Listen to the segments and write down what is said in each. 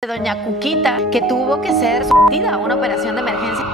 de doña Cuquita, que tuvo que ser sometida a una operación de emergencia.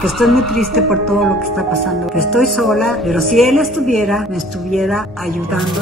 Que estoy muy triste por todo lo que está pasando. Que estoy sola, pero si él estuviera, me estuviera ayudando.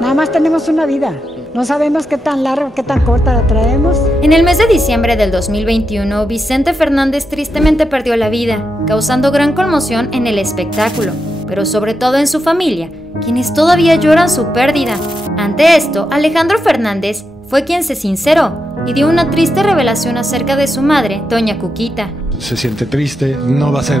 Nada más tenemos una vida. No sabemos qué tan larga, qué tan corta la traemos. En el mes de diciembre del 2021, Vicente Fernández tristemente perdió la vida, causando gran conmoción en el espectáculo, pero sobre todo en su familia, quienes todavía lloran su pérdida. Ante esto, Alejandro Fernández fue quien se sinceró y dio una triste revelación acerca de su madre, Doña Cuquita. Se siente triste, no va a ser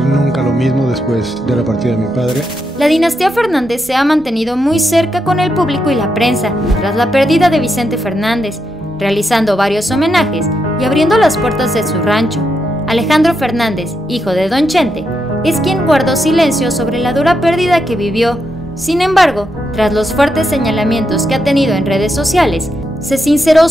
nunca lo mismo después de la partida de mi padre. La dinastía Fernández se ha mantenido muy cerca con el público y la prensa tras la pérdida de Vicente Fernández, realizando varios homenajes y abriendo las puertas de su rancho. Alejandro Fernández, hijo de Don Chente, es quien guardó silencio sobre la dura pérdida que vivió. Sin embargo, tras los fuertes señalamientos que ha tenido en redes sociales, se sinceró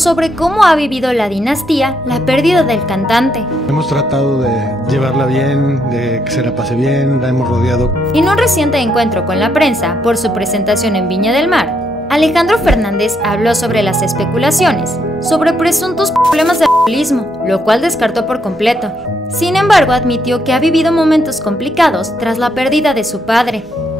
sobre cómo ha vivido la dinastía la pérdida del cantante. Hemos tratado de llevarla bien, de que se la pase bien, la hemos rodeado. En un reciente encuentro con la prensa por su presentación en Viña del Mar, Alejandro Fernández habló sobre las especulaciones, sobre presuntos problemas de alcoholismo, lo cual descartó por completo. Sin embargo, admitió que ha vivido momentos complicados tras la pérdida de su padre.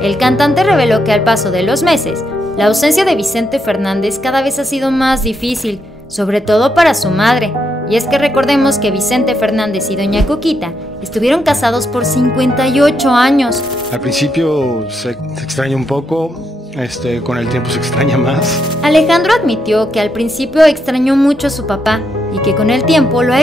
El cantante reveló que al paso de los meses, la ausencia de Vicente Fernández cada vez ha sido más difícil, sobre todo para su madre. Y es que recordemos que Vicente Fernández y Doña Coquita estuvieron casados por 58 años. Al principio se, se extraña un poco, este, con el tiempo se extraña más. Alejandro admitió que al principio extrañó mucho a su papá y que con el tiempo lo ha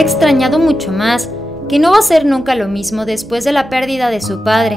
extrañado mucho más, que no va a ser nunca lo mismo después de la pérdida de su padre,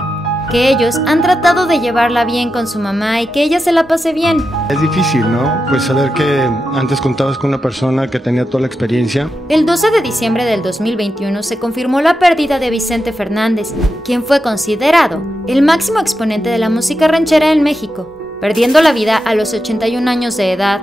que ellos han tratado de llevarla bien con su mamá y que ella se la pase bien. Es difícil, ¿no? Pues saber que antes contabas con una persona que tenía toda la experiencia. El 12 de diciembre del 2021 se confirmó la pérdida de Vicente Fernández, quien fue considerado el máximo exponente de la música ranchera en México, perdiendo la vida a los 81 años de edad.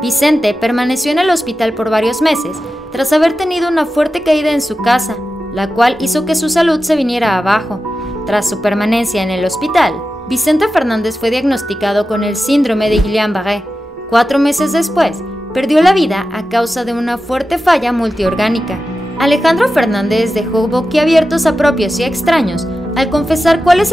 Vicente permaneció en el hospital por varios meses tras haber tenido una fuerte caída en su casa, la cual hizo que su salud se viniera abajo. Tras su permanencia en el hospital, Vicente Fernández fue diagnosticado con el síndrome de Guillain-Barré. Cuatro meses después, perdió la vida a causa de una fuerte falla multiorgánica. Alejandro Fernández dejó boquiabiertos a propios y extraños al confesar cuál es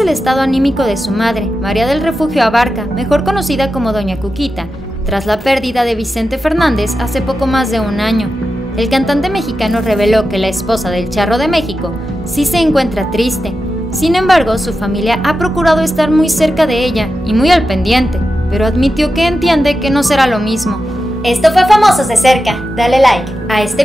el estado anímico de su madre, María del Refugio Abarca, mejor conocida como Doña Cuquita, tras la pérdida de Vicente Fernández hace poco más de un año. El cantante mexicano reveló que la esposa del Charro de México sí se encuentra triste. Sin embargo, su familia ha procurado estar muy cerca de ella y muy al pendiente, pero admitió que entiende que no será lo mismo. Esto fue Famosos de Cerca. Dale like a este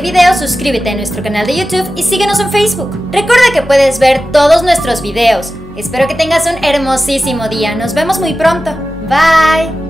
video, suscríbete a nuestro canal de YouTube y síguenos en Facebook. Recuerda que puedes ver todos nuestros videos. Espero que tengas un hermosísimo día. Nos vemos muy pronto. Bye.